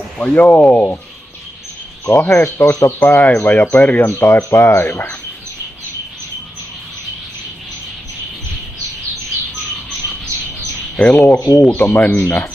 Onpa joo. 12. päivä ja perjantai päivä. Elokuuta mennä.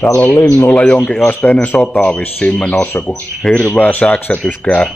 Täällä on linnuilla jonkin asteinen sota vissiin menossa, kun hirveä säksätys käy.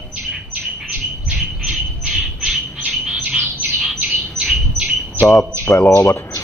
Tappeloivat.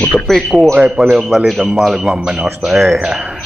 Mutta pikku ei paljon välitä maailman menosta, eihän.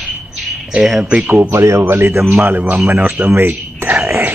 Eihän pikku paljon välitä maailman menosta mitään, ei.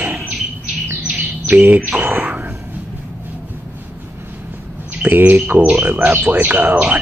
Pikku. Pikku, hyvä poika on.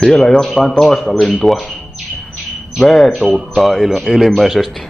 Siellä jotain toista lintua veetuuttaa il- ilmeisesti.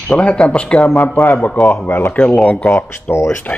Mutta lähdetäänpäs käymään päiväkahveella, kello on 12.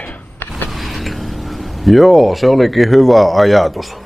Joo, se olikin hyvä ajatus.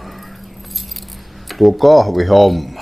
Tuo kahvihomma.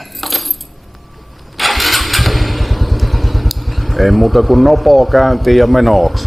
Ei muuta kuin nopoa käyntiin ja menoksi.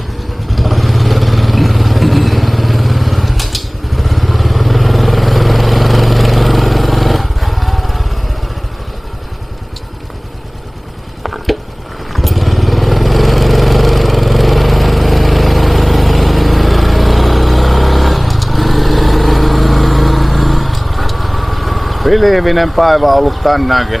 Pilvinen päivä ollut tänäänkin.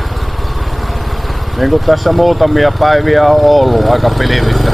Niin kuin tässä muutamia päiviä on ollut aika pilvistä.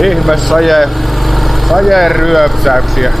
Ihme saje, sajeen ryöpsäyksiä.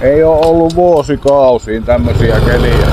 Ei oo ollut vuosikausiin tämmösiä keliä.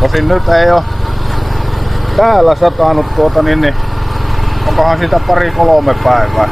Tosin nyt ei oo täällä satanut tuota niin, niin onkohan siitä pari kolme päivää.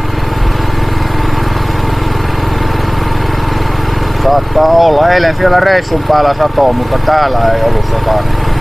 Saattaa olla. Eilen siellä reissun päällä satoo, mutta täällä ei ollut satanut.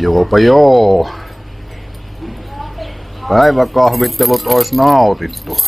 Joopa joo. Päiväkahvittelut ois nautittu.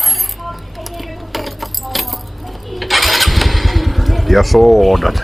Ja soodat.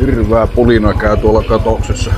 Hirveä pulina käy tuolla katoksessa.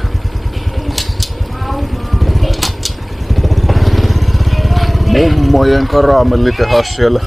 Mummojen karamellitehas siellä.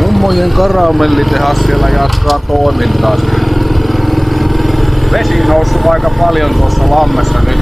Mummojen karamellitehas siellä jatkaa toimintaa vesi noussut aika paljon tuossa lammessa nyt.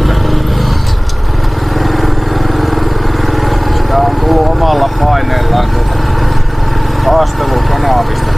Sitä on tullut omalla paineellaan tuolta haastelukanavista.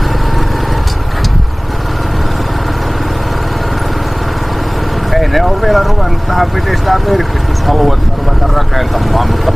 Ei ne ole vielä ruvennut tähän piti sitä virkistysaluetta ruveta rakentamaan, mutta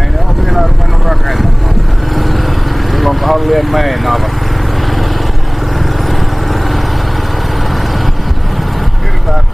ei ne ole vielä ruvennut rakentamaan. Silloin hallien meinaavat.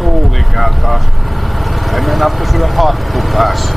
Tää tuuli käy taas. Ei mennä pysyä hattu päässä.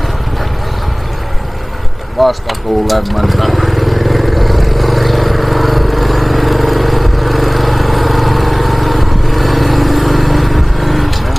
Vasta tuuleen mennään.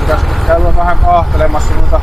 Pitäis käydä vähän kahtelemassa noita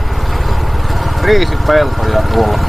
riisipeltoja tuolla.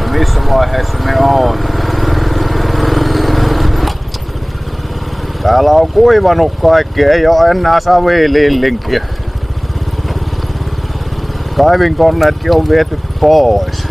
Ja missä vaiheessa ne on. Täällä on kuivanut kaikki, ei ole enää savilillinkiä. Kaivinkoneetkin on viety pois.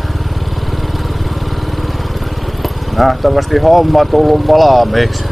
Nähtävästi homma tullut valmiiksi.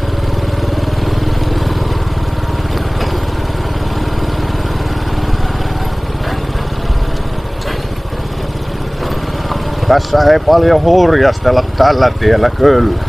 Tässä ei paljon hurjastella tällä tiellä kyllä.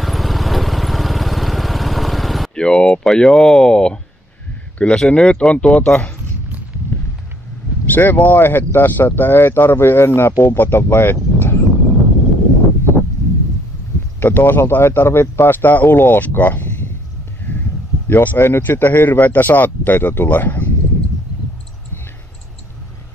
Joopa joo. Kyllä se nyt on tuota se vaihe tässä, että ei tarvi enää pumpata vettä. Mutta toisaalta ei tarvi päästää uloskaan. Jos ei nyt sitten hirveitä saatteita tule.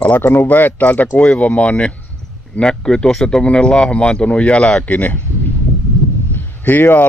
Alkanut veet täältä kuivamaan, niin näkyy tuossa tommonen lahmaantunut jälki, niin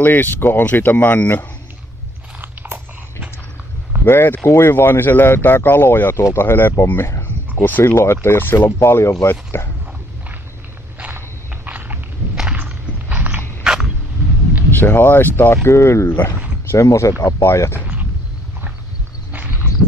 lisko on siitä männy. Veet kuivaa, niin se löytää kaloja tuolta helpommin kuin silloin, että jos siellä on paljon vettä. Se haistaa kyllä. Semmoset apajat.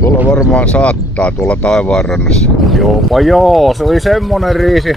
Tuolla varmaan saattaa tuolla taivaanrannassa. Joopa joo, se oli semmonen riisi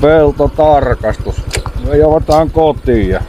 peltotarkastus. Me joudutaan kotiin ja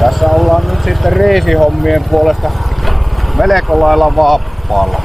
Tässä ollaan nyt sitten riisihommien puolesta melko lailla vapaalla.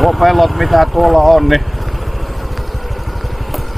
Nuo pellot mitä tuolla on, niin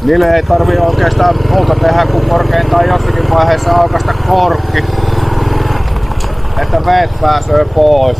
niille ei tarvi oikeastaan muuta tehdä kuin korkeintaan jossakin vaiheessa aukasta korkki, että veet pääsee pois.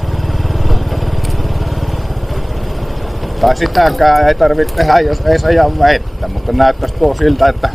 Tai sitäkään ei tarvitse tehdä, jos ei saa vettä, mutta näyttäisi tuo siltä, että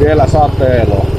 vielä sateeloa.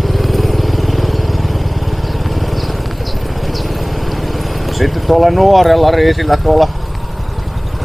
Sitten tuolla nuorella riisillä tuolla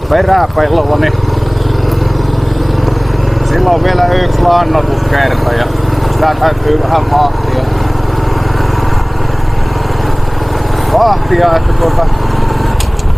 peräpellolla, niin sillä on vielä yksi lannotuskerta ja sitä täytyy vähän vahtia. Vahtia, että tuota,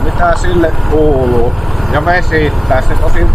mitä sille kuuluu. Ja vesittää. Se tosi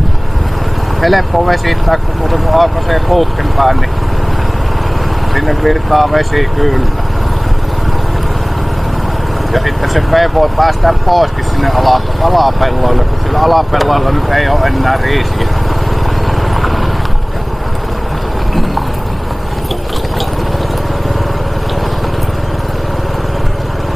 helppo vesittää, kun muuten kun aukaisee putken päin, niin sinne virtaa vesi kyllä. Ja sitten se vee voi päästä poiskin sinne alapelloille, kun sillä alapelloilla nyt ei ole enää riisiä.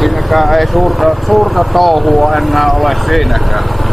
Siinäkään ei suurta, suurta touhua enää ole siinäkään.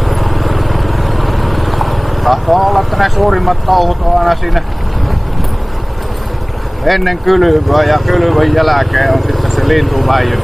Tahtoo olla, että ne suurimmat touhut on aina siinä ennen kylvyä ja kylvyn jälkeen on sitten se lintuväijy.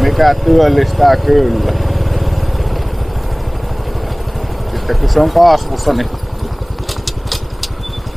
Mikä työllistää kyllä. Sitten kun se on kasvussa, niin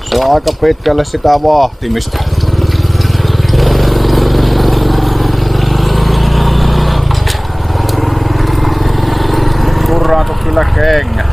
se on aika pitkälle sitä vahtimista. Kyllä kengä.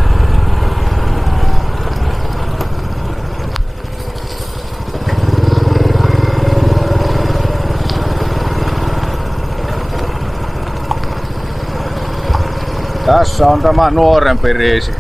Tässä on tämä nuorempi riisi.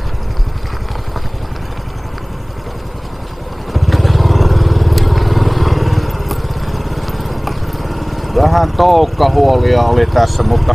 Vähän toukkahuolia oli tässä, mutta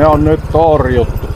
ne on nyt torjuttu.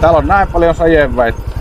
Täällä on näin paljon sajenvettä.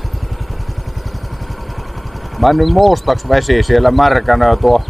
nyt mustaks vesi siellä märkänä tuo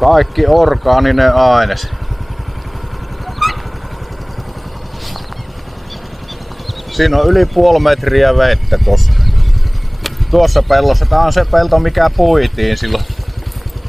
kaikki orgaaninen aines. Siinä on yli puoli metriä vettä tossa. Tuossa pellossa. Tää on se pelto mikä puitiin silloin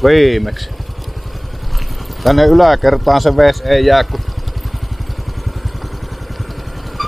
viimeksi. Tänne yläkertaan se ves ei jää, kun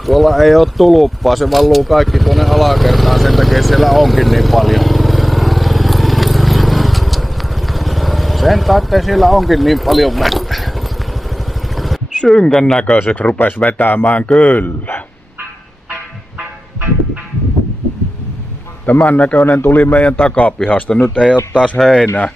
tuolla ei ole tuluppaa, se valluu kaikki tuonne alakertaan, sen takia siellä onkin niin paljon. Sen takia siellä onkin niin paljon vettä. Synkän näköiseksi rupes vetämään kyllä. Tämän näköinen tuli meidän takapihasta. Nyt ei ole taas heinää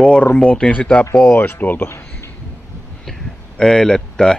kormuutin sitä pois tuolta eilettäin.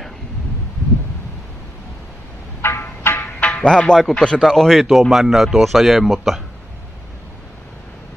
Vähän vaikuttaa sitä ohi tuo männöä tuossa jen, mutta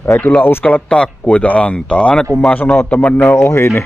ei kyllä uskalla takkuita antaa. Aina kun mä sanon, että männö ohi, niin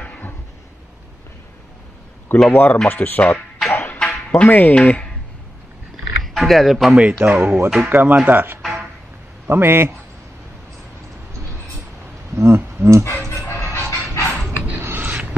kyllä varmasti saattaa. Pami! Mitä te Pami touhua? Tuu käymään. Pami! Mm, mm.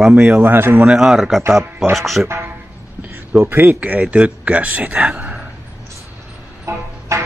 Pami on vähän semmonen arka tappaus, kun se tuo pik ei tykkää sitä.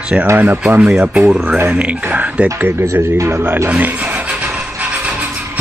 Se aina pamia purree niinkö, tekeekö se sillä lailla niin.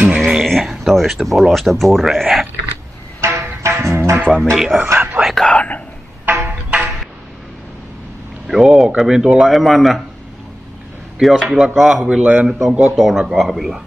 Niin, toista polosta puree. Onpa hyvä poika on. Joo, kävin tuolla emännä kioskilla kahvilla ja nyt on kotona kahvilla.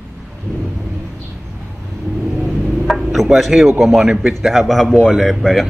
Rupes hiukomaan, niin piti tehdä vähän voileipää ja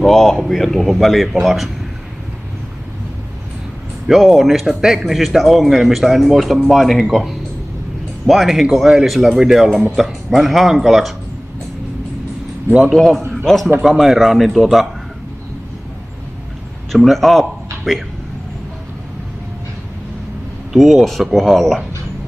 kahvia tuohon välipalaksi. Joo, niistä teknisistä ongelmista en muista mainihinko, mainihinko eilisellä videolla, mutta vähän hankalaksi. Mulla on tuohon Osmo-kameraan niin tuota semmonen appi. Tuossa kohdalla.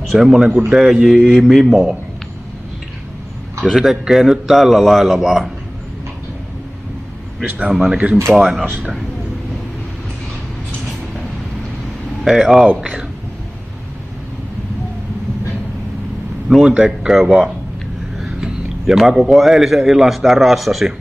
Semmonen kuin DJI Mimo. Ja se tekee nyt tällä lailla vaan. Mistähän mä näkisin painaa sitä. Ei auki. Noin tekee vaan. Ja mä koko eilisen illan sitä rassasi.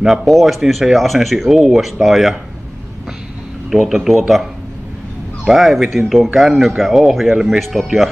Mä poistin sen ja asensin uudestaan ja tuota, tuota, päivitin tuon kännykän ohjelmistot ja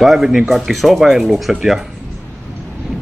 päivitin kaikki sovellukset ja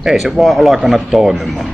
ei se vaan alkanut toimimaan.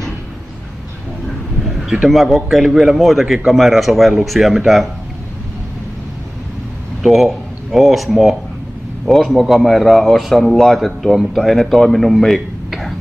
Sitten mä kokeilin vielä muitakin kamerasovelluksia, mitä tuohon Osmo, Osmo-kameraa olisi saanut laitettua, mutta ei ne toiminut mikään.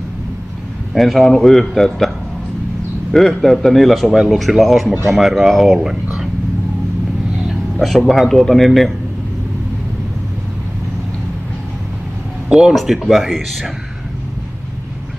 En saanut yhteyttä, yhteyttä niillä sovelluksilla Osmo-kameraa ollenkaan. Tässä on vähän tuota niin, niin konstit vähissä.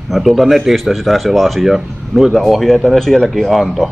Mä tuolta netistä sitä selasin ja noita ohjeita ne sielläkin antoi.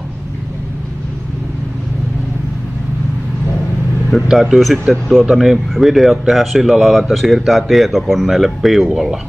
Nyt täytyy sitten tuota niin, videot tehdä sillä lailla, että siirtää tietokoneelle piuhalla.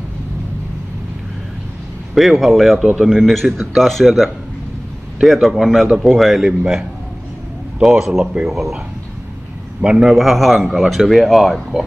Piuhalle ja tuota, niin, niin sitten taas sieltä tietokoneelta puhelimme toisella piuhalla. Mä vähän hankalaksi ja vie aikaa.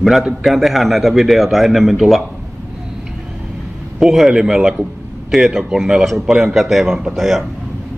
Minä tykkään tehdä näitä videoita ennemmin tulla puhelimella kuin tietokoneella. Se on paljon kätevämpää ja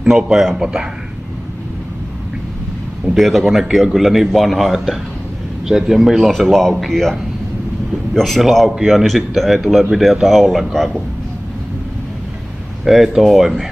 nopeampaa. Mun tietokonekin on kyllä niin vanha, että se ei tiedä milloin se laukii. Ja jos se laukii, niin sitten ei tule videota ollenkaan, kun ei toimi.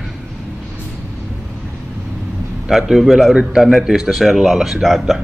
Täytyy vielä yrittää netistä sellailla sitä, että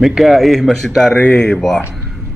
mikä ihme sitä riivaa,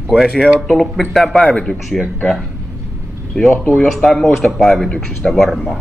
kun ei siihen ole tullut mitään päivityksiäkään. Se johtuu jostain muista päivityksistä varmaan.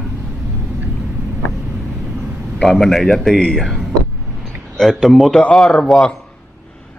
Tai menee ja tiiä. Että muuten arvaa,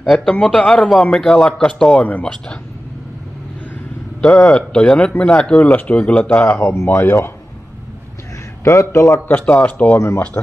että muuten arvaa mikä lakkas toimimasta. Tööttö, ja nyt minä kyllästyin kyllä tähän hommaan jo. Tööttö lakkas taas toimimasta.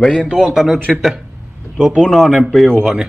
Vejin tuolta nyt sitten tuo punainen piuha, niin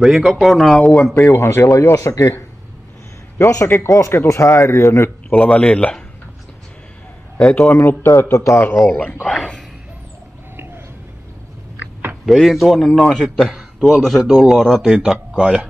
vejin kokonaan uuden piuhan. Siellä on jossakin, jossakin kosketushäiriö nyt tuolla välillä. Ei toiminut tööttö taas ollenkaan. Vejin tuonne noin sitten, tuolta se tulloo ratin takkaa ja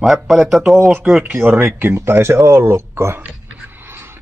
mä epäilen, että tuo uusi kytki on rikki, mutta ei se ollutkaan.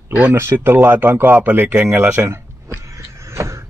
Tuonne sitten laitan kaapelikengellä sen,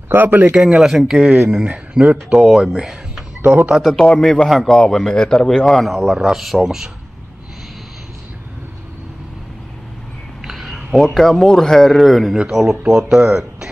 kaapelikengellä sen kiinni, niin nyt toimii. Toivotaan, että toimii vähän kauemmin, ei tarvii aina olla rassoomassa. Oikein murheen ryyni nyt ollut tuo töötti.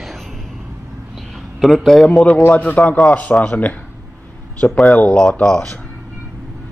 Mutta nyt ei ole muuta kuin laitetaan kassaan se, niin se pellaa taas.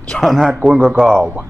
Saa nähdä kuinka kauan.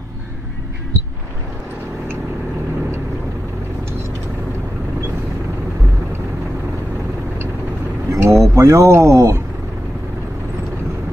Joopa joo.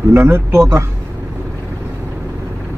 Kyllä nyt tuota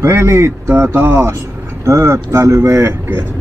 pelittää taas tööttäilyvehkeet.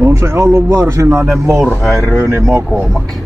On se ollut varsinainen murheiryyni mokomakin.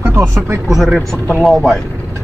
Kato se pikkusen ripsuttelee vaihetta.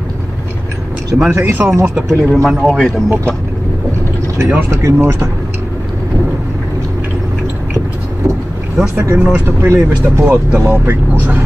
Se meni se iso musta pilvimän ohite, mutta se jostakin noista jostakin noista pilvistä puotteloo pikkusen.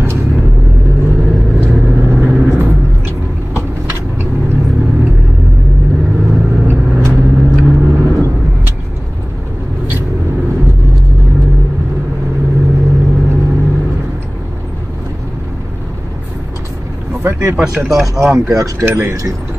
Vetipä se taas ankeaksi keliin sitten.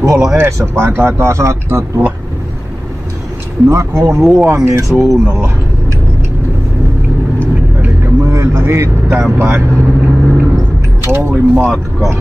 tuolla eessä päin taitaa saattaa tulla Nakhon Luangin suunnalla. Eli meiltä itään päin Hollin matka.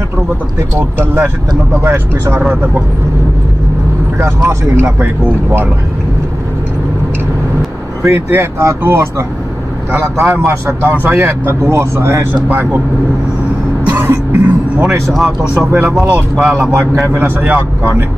Nyt ruveta tiputtelee sitten noita vespisaroita, kun pitäis lasin läpi kuvailla. Hyvin tietää tuosta. Täällä Taimaassa, että on sajetta tulossa päin, kun monissa autoissa on vielä valot päällä, vaikka ei vielä se jakkaa, niin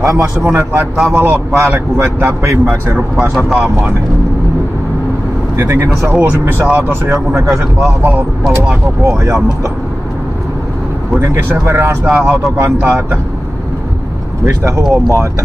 Taimaassa monet laittaa valot päälle, kun vettää pimmäksi ja ruppaa sataamaan, niin tietenkin noissa uusimmissa autoissa jonkunnäköiset valot palaa koko ajan, mutta kuitenkin sen verran sitä autokantaa, että mistä huomaa, että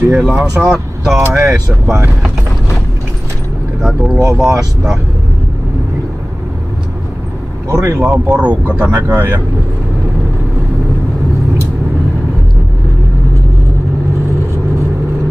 siellä on saattaa eessä päin. Ketä tullaan vastaan. Torilla on porukkata näköjään.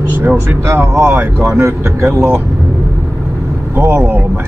Se on sitä aikaa nyt, kello kolme.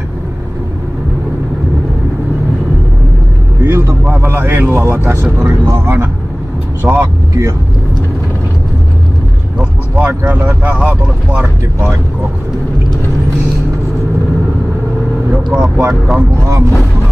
Iltapäivällä illalla tässä torilla on aina sakkia. Joskus vaikea löytää autolle parkkipaikkoa. Joka paikka on kuin ammuttuna.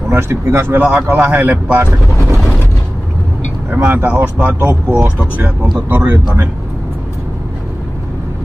Monesti pitäisi vielä aika lähelle päästä, kun emäntä ostaa tukkuostoksia tuolta torilta, niin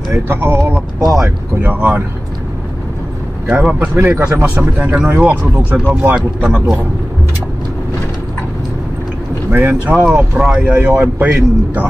ei taho olla paikkoja aina. Käyvänpäs vilkaisemassa, miten nuo juoksutukset on vaikuttanut tuohon meidän joen pinta.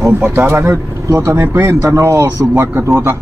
Onpa täällä nyt tuota niin pinta noussut, vaikka tuota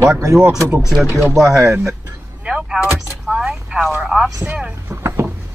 vaikka juoksutuksiakin on vähennetty. No power supply, power off soon.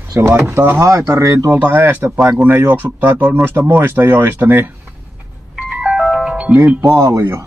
Se laittaa haitariin tuolta eestäpäin, kun ne juoksuttaa noista muista joista, niin niin paljon.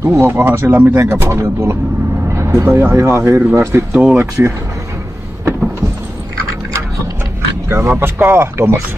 Tulokohan sillä mitenkä paljon tulla? Jota ja ihan hirveästi tuuleksi. Käydäänpäs kahtomassa.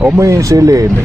Omiin silmiin.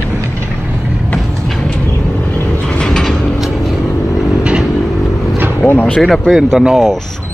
Onhan siinä pinta noussut.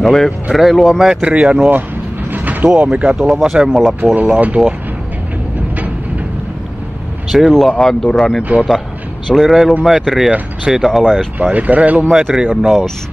Ne oli reilua metriä nuo tuo, mikä tuolla vasemmalla puolella on tuo silla antura, niin tuota, se oli reilun metriä siitä alaspäin. Eli reilun metri on noussut.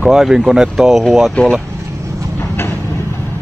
Kaivinkone touhua tuolla.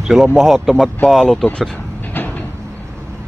Sillä on mahottomat paalutukset.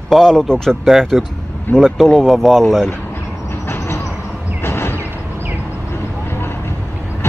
Paalutukset tehty noille tuluvan valleille.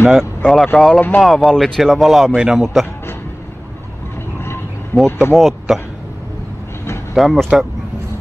Ne alkaa olla maavallit siellä valmiina, mutta mutta, mutta Tämmöstä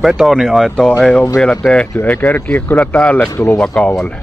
betoniaitoa ei ole vielä tehty. Ei kerkiä kyllä tälle tuluvakauvalle.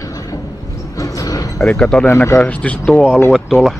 Eli todennäköisesti tuo alue tuolla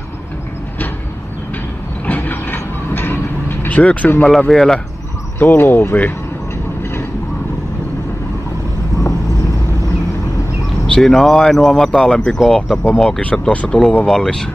syksymmällä vielä tuluvii. Siinä on ainoa matalempi kohta pomokissa tuossa tuluvavallissa.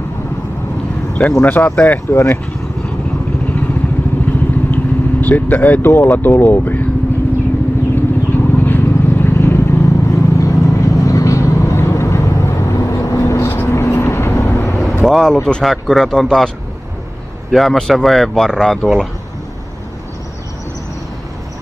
Sen kun ne saa tehtyä, niin sitten ei tuolla tuluvi. Paalutushäkkyrät on taas jäämässä veen varraan tuolla.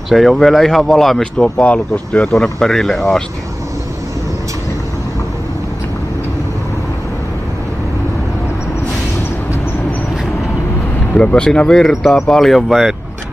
Se ei ole vielä ihan valmis tuo paalutustyö tuonne perille asti. Kylläpä siinä virtaa paljon vettä.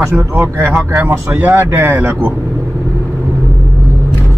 Käydäänpäs nyt oikein hakemassa jädeillä, kun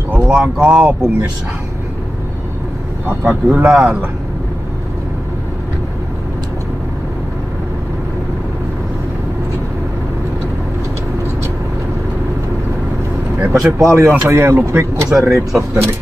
ollaan kaupungissa. Aika kylällä. Eipä se paljon sajellut, pikkusen ripsotteli.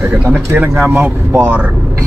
Eikä tänne tietenkään mahu parkki.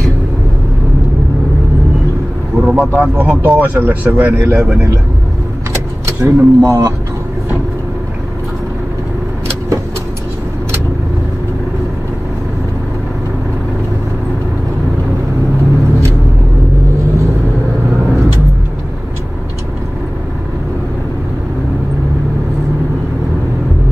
Kurvataan tuohon toiselle se Ven Elevenille. Sinne mahtuu.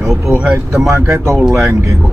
joutuu heittämään ketullenkin, kun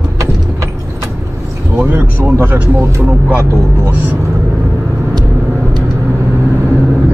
tuo yksisuuntaiseksi muuttunut katu tuossa.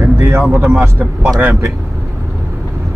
En tiedä onko tämä sitten parempi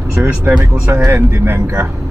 systeemi kuin se entinenkään.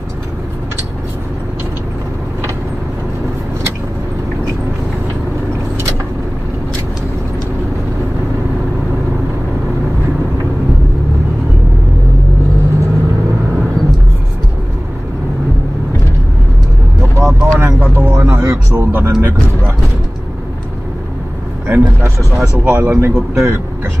Suhailla niinku tyykkäs.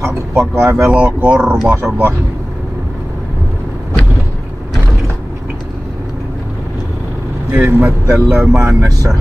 happakaivelo korvas on vai ihmettelöö männessä.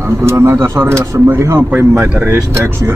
on kyllä näitä sarjassa me ihan pimmeitä risteyksiä.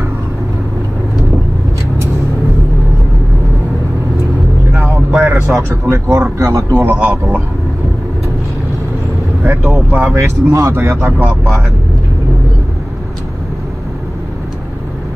Sinä on persaukset oli korkealla tuolla autolla etupää viesti maata ja takapää.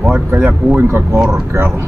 Vaikka ja kuinka korkealla.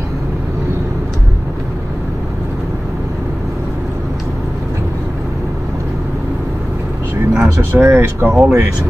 Siinähän se seiska olisi.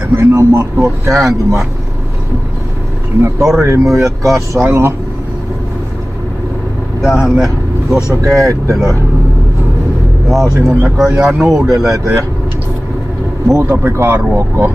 Ei mennä mahtua kääntymään. Siinä torimyyjät kassailla. Tähän ne tuossa keittelö. Ja siinä on näköjään nuudeleita ja muuta pikaruokoa.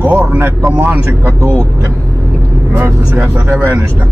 Cornetto mansikka tuutti. Löytyi sieltä Sevenistä.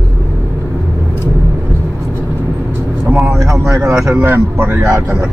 Tämä on ihan meikäläisen lemppari jäätelö.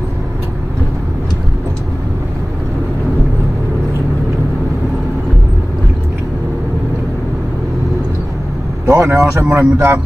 Toinen on semmonen, mitä,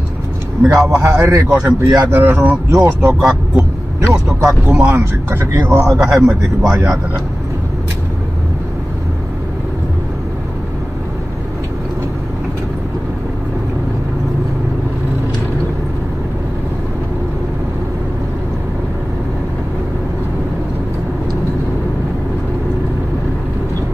mikä on vähän erikoisempi jäätelö, se on juustokakku. Juustokakku mansikka, sekin on aika hemmetin hyvä jäätelö.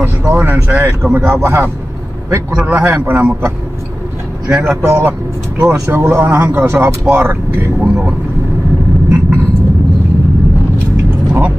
On se toinen seiska, mikä on vähän pikkusen lähempänä, mutta siihen tahtoo olla tuolla se on aina hankala saada parkkiin kunnolla. Oho.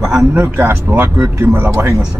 Vähän nykäs tuolla kytkimellä vahingossa.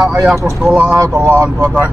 vähän ajatus tuolla autolla on tuota,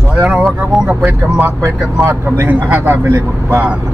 se on ajanut vaikka kuinka pitkän ma- pitkät matkat, niin hätävilkut päällä.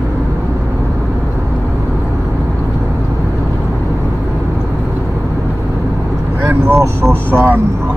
En osso sanoa.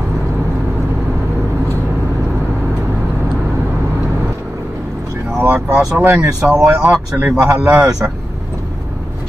Siinä alkaa salengissa olla akseli vähän löysä.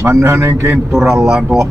Mä niin kintturallaan tuo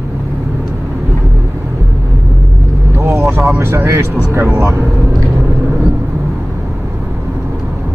missä istuskellaan.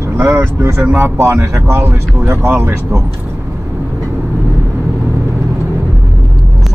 Se löystyy sen napaa, niin se kallistuu ja kallistuu.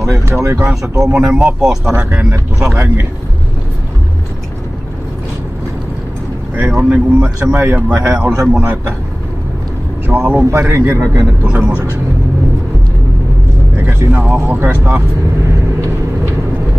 oli, se oli kanssa tuommoinen moposta rakennettu salengi. Ei on niinku me, se meidän vehe on semmonen, että se on alun perinkin rakennettu semmoiseksi. Eikä siinä ole oikeastaan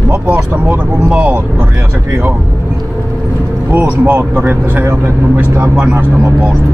moposta muuta kuin moottori ja sekin on uusi moottori, että se ei otettu mistään vanhasta moposta.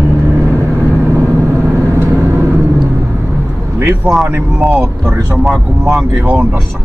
Lifanin moottori, sama kuin Manki Hondossa.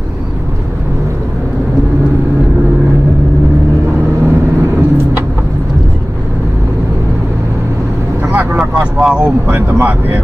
Tämä kyllä kasvaa umpeen tämä tie.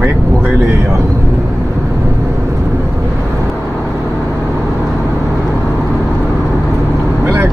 Pikkuhiljaa.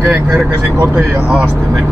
Melkein kerkesin kotiin asti, niin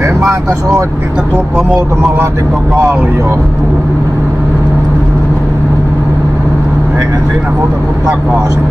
Emäntä soitti, että tuoppa muutama laatikko kaljo. Eihän siinä muuta kuin takaisin.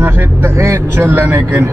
Siinä sitten itsellenikin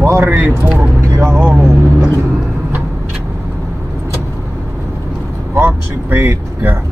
pari purkkia olutta. Kaksi pitkää.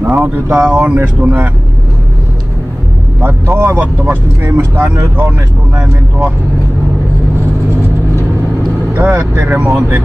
Nautitaan onnistuneen. Tai toivottavasti viimeistään nyt onnistuneen, niin tuo tööttiremontti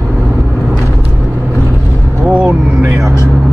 kunniaksi.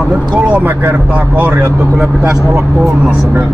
On nyt kolme kertaa korjattu, kyllä pitäisi olla kunnossa nyt.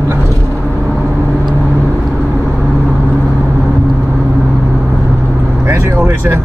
Ensin oli se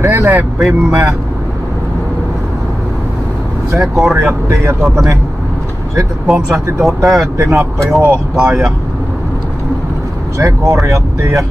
relepimmä. Se korjattiin ja tuota niin, sitten pompsahti tuo tööttinappi ohtaa ja se korjattiin ja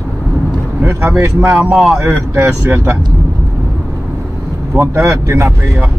nyt hävisi mä maa-yhteys sieltä tuon tööttinapin ja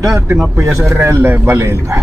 tööttinappi ja sen relleen väliltä.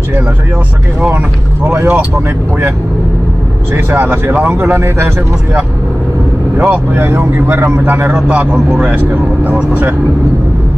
Siellä se jossakin on, tuolla johtonippujen sisällä. Siellä on kyllä niitä semmosia johtoja jonkin verran, mitä ne rotaat on pureskellut, että olisiko se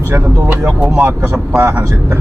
sieltä tullut joku matkansa päähän sitten.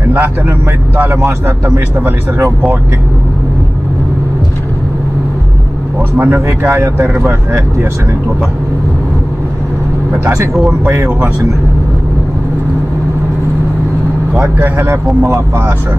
En lähtenyt mittailemaan sitä, että mistä välistä se on poikki olisi mennyt ikä ja terveys ehtiessä, niin tuota vetäisin uuden piuhan sinne. Kaikkein helpommalla pääsee.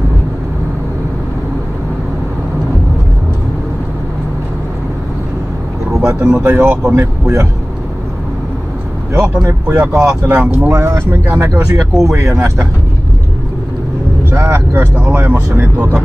Kun ruvetaan noita johtonippuja johtonippuja kahtelemaan, kun mulla ei ole edes minkään näköisiä kuvia näistä sähköistä olemassa, niin tuota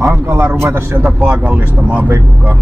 hankala ruveta sieltä paikallistamaan pikkaa.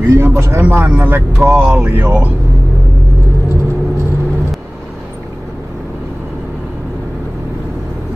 Viiänpäs emännälle kaalio.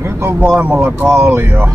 Nyt on vaimolla kaalio.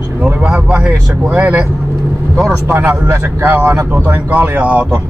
Siinä oli vähän vähissä, kun eilen torstaina yleensä käy aina tuota niin kalja-auto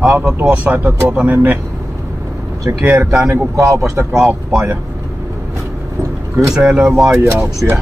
auto tuossa, että tuota niin, niin se kiertää niin kuin kaupasta kauppaan ja kyselee vajauksia.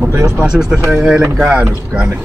Mutta jostain syystä se ei eilen käynytkään, niin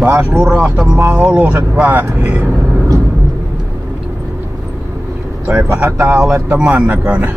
pääs lurahtamaan oluset vähiin. Eipä hätää ole tämän näköinen.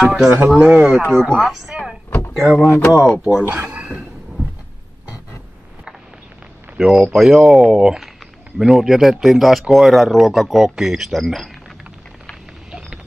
Sittenhän löytyy, kun käy vaan kaupoilla. Joopa joo. Minut jätettiin taas koiran ruokakokiksi tänne.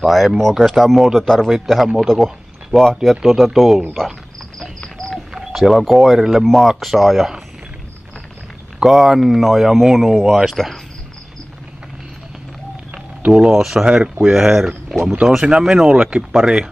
Tai ei oikeastaan muuta tarvitse tehdä muuta kuin vahtia tuota tulta. Siellä on koirille maksaa ja kannoja munuaista tulossa herkkujen herkkua. Mutta on siinä minullekin pari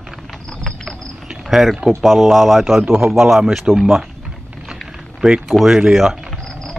herkkupallaa. Laitoin tuohon valmistumaan pikkuhiljaa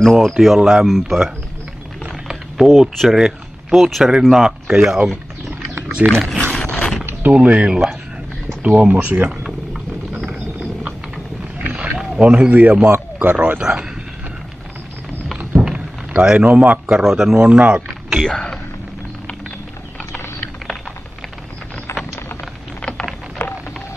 nuotion lämpö. Puutseri, puutserin nakkeja on siinä tulilla. Tuommoisia. On hyviä makkaroita. Tai ei nuo makkaroita, nuo nakkia.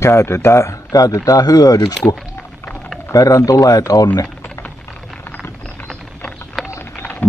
Käytetään, käytetään hyödyksi, kun kerran tuleet on, niin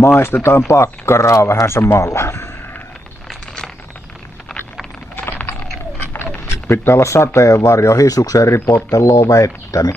maistetaan pakkaraa vähän samalla. Pitää olla sateenvarjo, hissukseen ripotteloo vettä, niin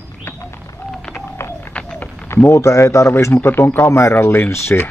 Muuten ei tarvis, mutta tuon kameran linssi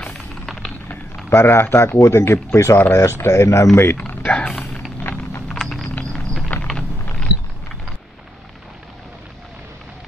pärähtää kuitenkin pisara ja sitten ei näy mitään.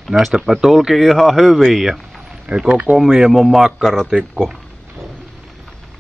Näistäpä tulki ihan hyviä. Eikö komie mun makkaratikku.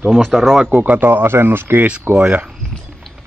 Tuommoista roikkukato asennuskiskoa ja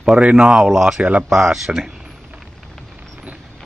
pari naulaa siellä päässä. Niin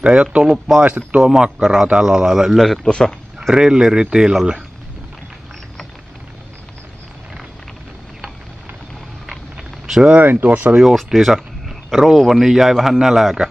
ei ole tullut paistettua makkaraa tällä lailla. Yleensä tuossa rilliritilalle. Söin tuossa justiinsa ruuvan, niin jäi vähän näläkä.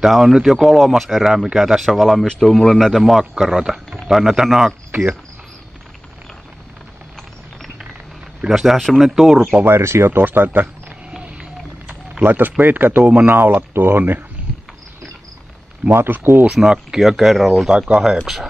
Tää on nyt jo kolmas erä, mikä tässä valmistuu mulle näitä makkaroita. Tai näitä nakkia. Pitäisi tehdä semmonen turpoversio tosta, että laittais pitkä tuuma naulat tuohon, niin Maatus kuusi nakkia kerralla tai kahdeksan.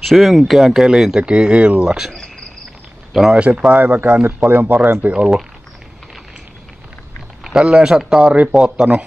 Synkään kelin teki illaksi. No ei se päiväkään nyt paljon parempi ollut. Tälleen saattaa ripottanut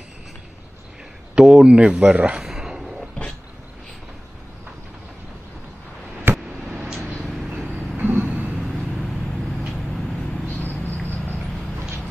tunnin verran.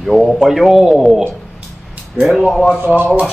Joopa joo. Kello alkaa olla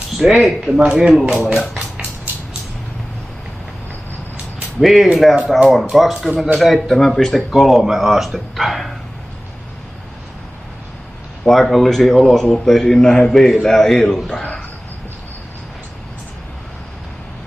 seitsemän illalla ja viileätä on 27,3 astetta. Paikallisiin olosuhteisiin nähden viileä ilta.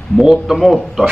Mutta, mutta,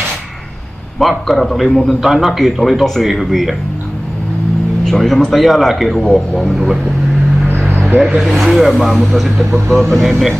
makkarat oli muuten, tai nakit oli tosi hyviä se oli semmoista jälkiruokua minulle, kun kerkesin syömään, mutta sitten kun tuota, niin, niin,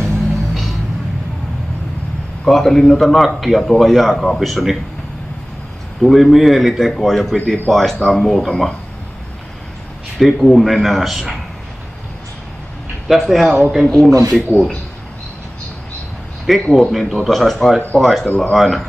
kahtelin noita nakkia tuolla jääkaapissa, niin tuli mieliteko ja piti paistaa muutama tikun nenässä. Tästä tehdään oikein kunnon tikut. Tikut niin tuota sais paistella aina.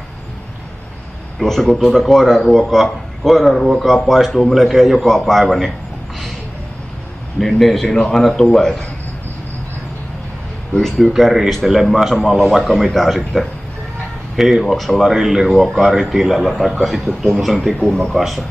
Tuossa kun tuota koiran ruokaa koiran ruokaa paistuu melkein joka päivä, niin, niin, niin siinä on aina tuleita. Pystyy kärjistelemään samalla vaikka mitä sitten hiiloksella, rilliruokaa, ritilällä tai sitten tuommoisen tikunnokassa.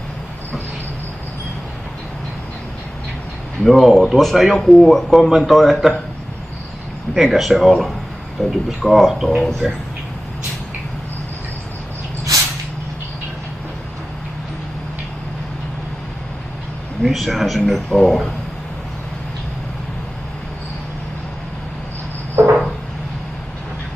Joo, tuossa joku kommentoi, että mitenkäs se on. Täytyypäs kahtoa oikein. Missähän se nyt on?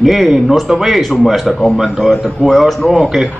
Niin, noista viisumeista kommentoi, että kun olisi nuokin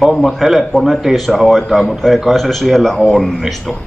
hommat helppo netissä hoitaa, mutta ei kai se siellä onnistu.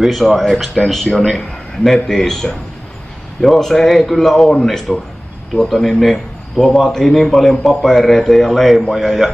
Visa-ekstensioni netissä. Joo, se ei kyllä onnistu. Tuota niin, niin, tuo vaatii niin paljon papereita ja leimoja ja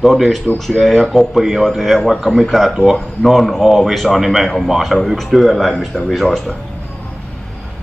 todistuksia ja kopioita ja vaikka mitä tuo non-O-visa nimenomaan. Se on yksi työläimmistä visoista.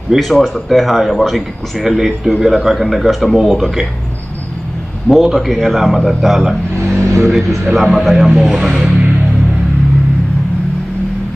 Visoista tehdään ja varsinkin kun siihen liittyy vielä kaiken näköistä muutakin. Muutakin elämätä täällä, yrityselämätä ja muuta. Niin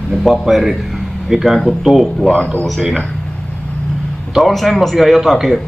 ne paperit ikään kuin tuplaantuu siinä. Mutta on semmosia jotakin,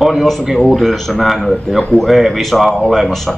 on jossakin uutisessa nähnyt, että joku e-visa on olemassa.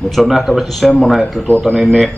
Mutta se on nähtävästi semmonen, että tuota, niin, niin,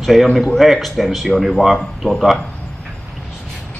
se ei ole niinku ekstensioni, vaan tuota,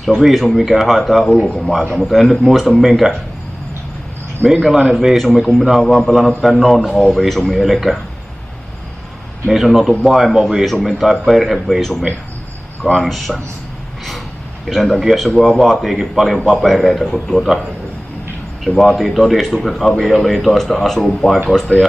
se on viisumi, mikä haetaan ulkomailta, mutta en nyt muista minkä, minkälainen viisumi, kun minä olen vaan pelannut tämän non-O-viisumi, eli niin sanotun vaimoviisumin tai perheviisumin kanssa. Ja sen takia se voi vaatiikin paljon papereita, kun tuota, se vaatii todistukset avioliitoista, asuinpaikoista ja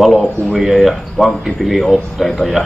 valokuvia ja pankkitiliotteita ja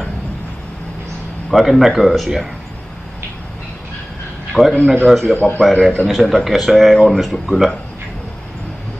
kaiken näköisiä. Kaiken näköisiä papereita, niin sen takia se ei onnistu kyllä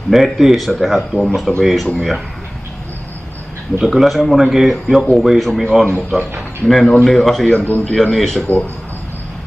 netissä tehdä tuommoista viisumia. Mutta kyllä semmonenkin joku viisumi on, mutta minä en ole niin asiantuntija niissä, kun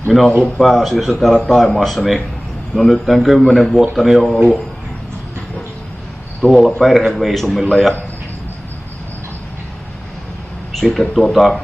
minä olen ollut pääasiassa täällä Taimaassa, niin no nyt tämän kymmenen vuotta niin on ollut tuolla perheviisumilla ja sitten tuota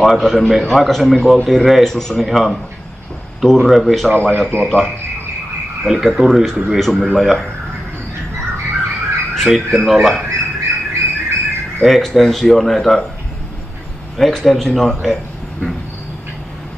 aikaisemmin, aikaisemmin kun oltiin reissussa niin ihan turrevisalla ja tuota eli turistiviisumilla ja sitten noilla ekstensioneita ekstensino, e,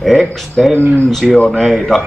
ekstensioneita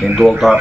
niin tuolta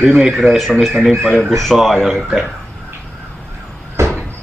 immigrationista niin paljon kuin saa ja sitten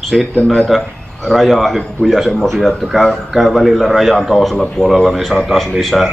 sitten näitä rajahyppyjä semmosia, että käy, käy välillä rajan toisella puolella, niin saa taas lisää,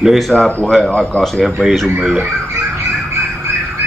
lisää puheaikaa siihen viisumiin ja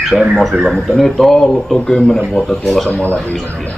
semmosilla. Mutta nyt on ollut tuon 10 vuotta tuolla samalla viisumilla.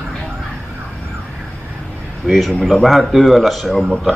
Viisumilla vähän työllä se on, mutta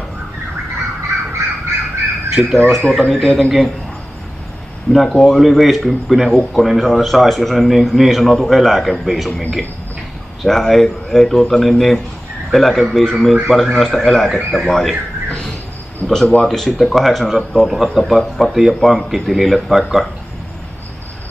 sitten olisi tuota niin tietenkin minä kun olen yli 50 ukko, niin saisi jo sen niin, niin sanotun eläkeviisuminkin. Sehän ei, ei tuota niin, niin eläkeviisumi varsinaista eläkettä vai. Mutta se vaati sitten 800 000 patia pankkitilille taikka,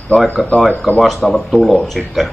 taikka, taikka vastaavat tulot sitten,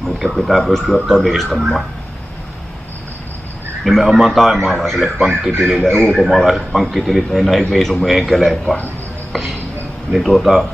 mitkä pitää pystyä todistamaan. Nimenomaan taimaalaisille pankkitilille. Ulkomaalaiset pankkitilit ei näihin viisumiin kelepaa. Niin tuota,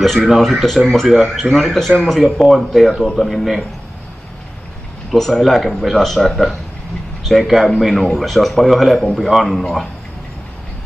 Ja siinä on sitten semmosia, siinä on sitten semmosia pointteja tuota, niin, niin, tuossa eläkevesassa, että se ei käy minulle. Se olisi paljon helpompi annoa.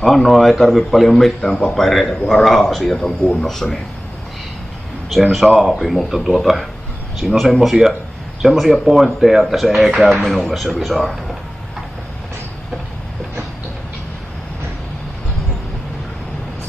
Annoa ei tarvi paljon mitään papereita, kunhan raha-asiat on kunnossa, niin sen saapi, mutta tuota, siinä on semmosia, semmosia pointteja, että se ei käy minulle se visa.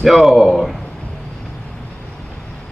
Joo,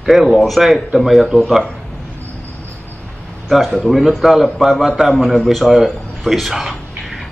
kello on seitsemän ja tuota, tästä tuli nyt tälle päivään tämmönen visa, visa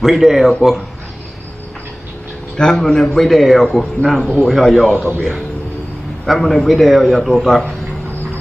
video, kun tämmönen video, kun nähän puhuu ihan joutavia. Tämmönen video ja tuota,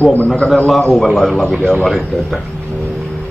huomenna katsellaan uudenlaisella videolla sitten, että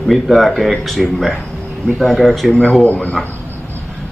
mitä keksimme, mitä keksimme huomenna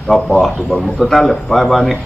tapahtuvan. Mutta tälle päivään niin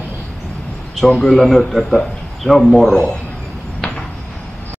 se on kyllä nyt, että se on moro.